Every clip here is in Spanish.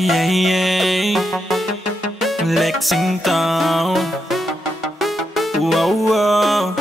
yeah, yeah. Lexington. Wow, wow.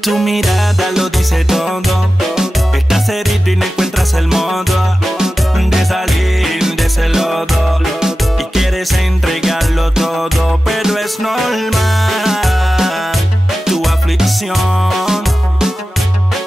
Tu mirada lo dice todo. Estás herido y no encuentras el modo de salir de ese lodo. Y quieres entregarlo todo, pero es normal. Tu aflicción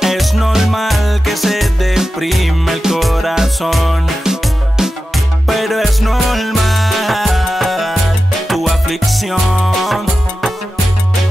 es normal que se deprime el corazón.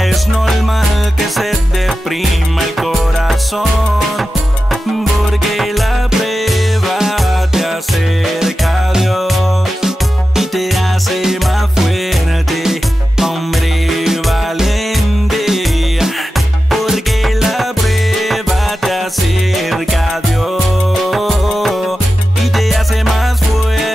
Es normal que se deprima el corazón.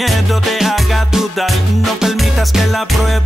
Miedo te haga dudar. No permitas que la prueba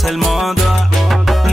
es el modo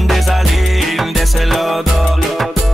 de salir de ese lodo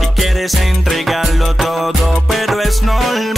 y quieres entregarlo todo, pero es normal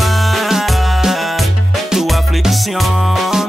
tu aflicción.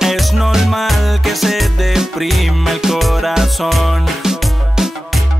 Es normal que se deprime el corazón,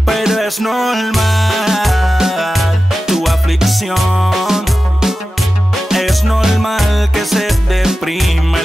pero es normal tu aflicción. Es normal que se deprime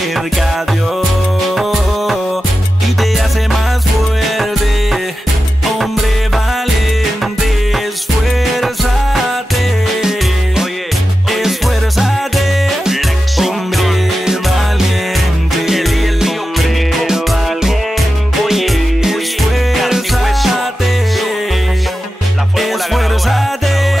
fuérzate,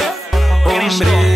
hombre.